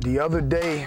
The other day,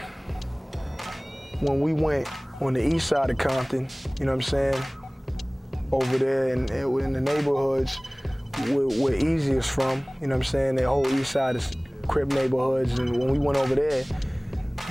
when we went on the east side of Compton, you know what I'm saying? Over there in, in the neighborhoods where, where Eazy is from, you know what I'm saying? The whole east side is Crip neighborhoods. And when we went over there,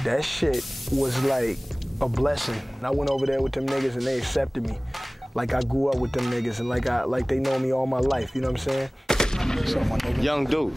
that shit was like a blessing. And I went over there with them niggas and they accepted me. Like I grew up with them niggas and like I like they know me all my life, you know what I'm saying? So my nigga. Young dude.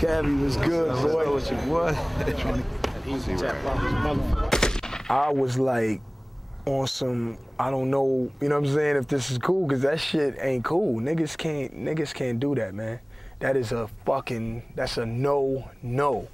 Cavi was good, boy. What you what? I was like on some I don't know, you know what I'm saying, if this is cool, cause that shit ain't cool. Niggas can't niggas can't do that, man. That is a fucking that's a no no.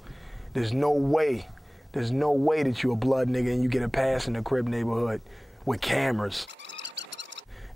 There's no way. There's no way that you a blood nigga and you get a pass in the Crip neighborhood with cameras.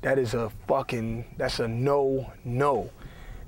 That is a fucking that's a no no.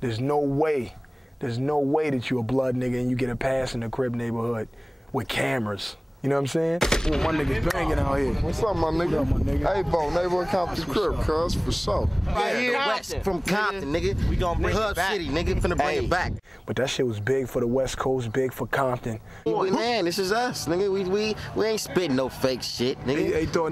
There's no way. There's no way that you a blood nigga and you get a pass in the Crip neighborhood with cameras. You know what I'm saying? Ooh, my niggas banging out here. What's up, my nigga? What up, my nigga? Hey, Bo, neighborhood Compton Crip, cuz, for sure. Right here, west from Compton, nigga. We gonna bring Hub City, nigga. Finna bring it back. But that shit was big for the West Coast, big for Compton. Man, this is us, nigga. We we we ain't spitting no fake shit, They, nigga. they thought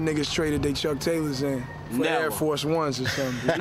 niggas traded they Chuck Taylors in for Never. Air Force Ones or something.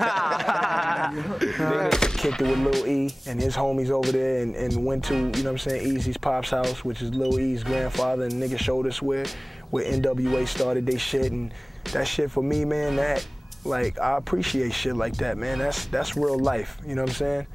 Kicked it with Lil E and his homies over there and, and went to, you know what I'm saying, Eazy's Pop's house, which is Lil E's grandfather, and niggas showed us where, where NWA started they shit. And that shit for me, man, that, like, I appreciate shit like that, man. That's that's real life, you know what I'm saying?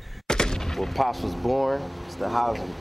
Where Pops was born, it's the housing.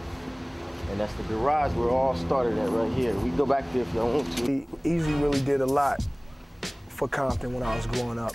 And that's the garage where it all started at right here. We can go back there if y'all want to. Eazy really did a lot for Compton when I was growing up.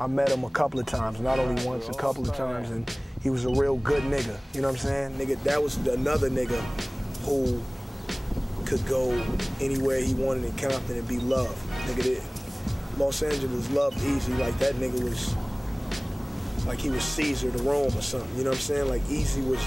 I met him a couple of times, not only once, a couple of times, and he was a real good nigga. You know what I'm saying? Nigga, that was another nigga who could go anywhere he wanted in Compton and be loved. Nigga, that Los Angeles loved Eazy like that nigga was like he was Caesar to Rome or something. You know what I'm saying? Like Eazy was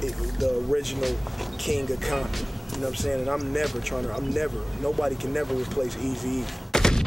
the original king of Compton. You know what I'm saying? And I'm never trying to. I'm never. Nobody can never replace Eazy.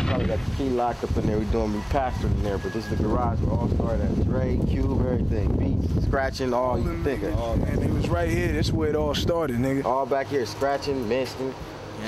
Probably got the key locked up in there. We doing repastoring in there, but this is the garage where all started at. Dre, Cube, everything. Beats, scratching, all you think of. Oh man, it was right here. This is where it all started, nigga. All back here, scratching, mentioning.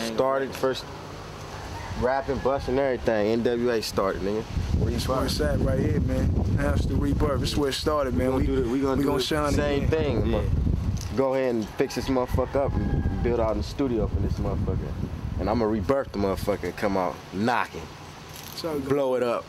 Started first rapping, busting, everything. NWA started, nigga. That's where it's at right here, man. That's the rebirth. This is where it started, man. We gonna do the, we gonna do the same thing. Yeah. Go ahead and fix this motherfucker up and build out a studio for this motherfucker. And I'm gonna rebirth the motherfucker and come out knocking, So, blow it up,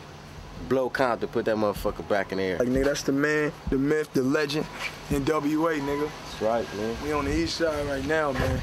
blow Compton, put that motherfucker back in the air. like, nigga, that's the man, the myth, the legend, NWA, nigga. That's right, man. We on the east side right now, man. You know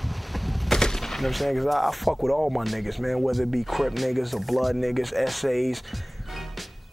what I'm saying? Cause I, I fuck with all my niggas, man. Whether it be Crip niggas or Blood niggas, essays.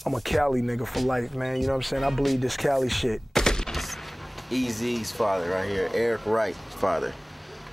I'm a Cali nigga for life, man. You know what I'm saying? I believe this Cali shit. Eazy's father right here, Eric Wright's father,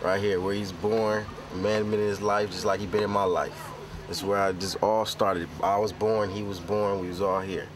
right here, where he's born, a man been in his life just like he been in my life. This is where I just all started. I was born, he was born, we was all here.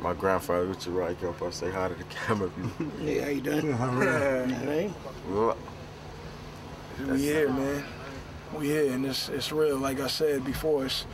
My grandfather, Richard Wright, come up, I say hi to the camera. Yeah, how you doing? All right. Well, We here, man. We here, and it's it's real. Like I said before, it's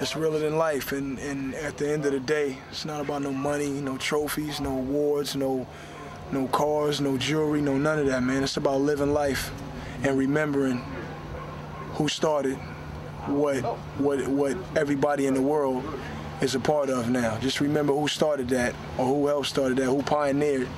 it's realer than life. And and at the end of the day, it's not about no money, no trophies, no awards, no no cars, no jewelry, no none of that, man. It's about living life and remembering who started what what what everybody in the world is a part of now. Just remember who started that or who else started that, who pioneered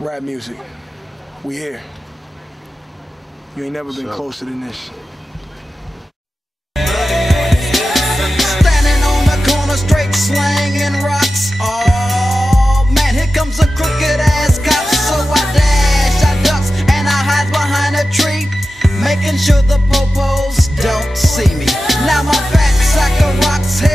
rap music. We here. You ain't never been closer than this.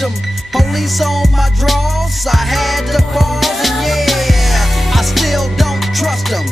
Police on my draws, I had to pause, and yeah, I still don't trust them.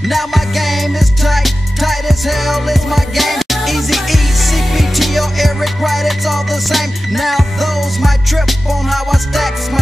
Now my game is tight, tight as hell is my game. Eazy E, CPT or Eric Wright, it's all the same. Now those might trip on how I stacks my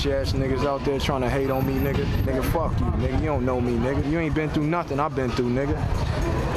bitch ass niggas out there trying to hate on me, nigga. Nigga, fuck you, nigga. You don't know me, nigga. You ain't been through nothing I've been through, nigga.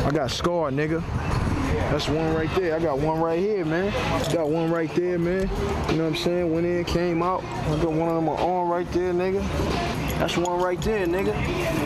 I got scar, nigga. That's one right there. I got one right here, man. Got one right there, man. You know what I'm saying? Went in, came out. I got one on my arm right there, nigga. That's one right there, nigga.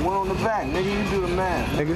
One on the back, nigga. You do the math, nigga.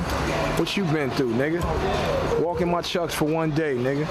What you been through, nigga? Walking my chucks for one day, nigga.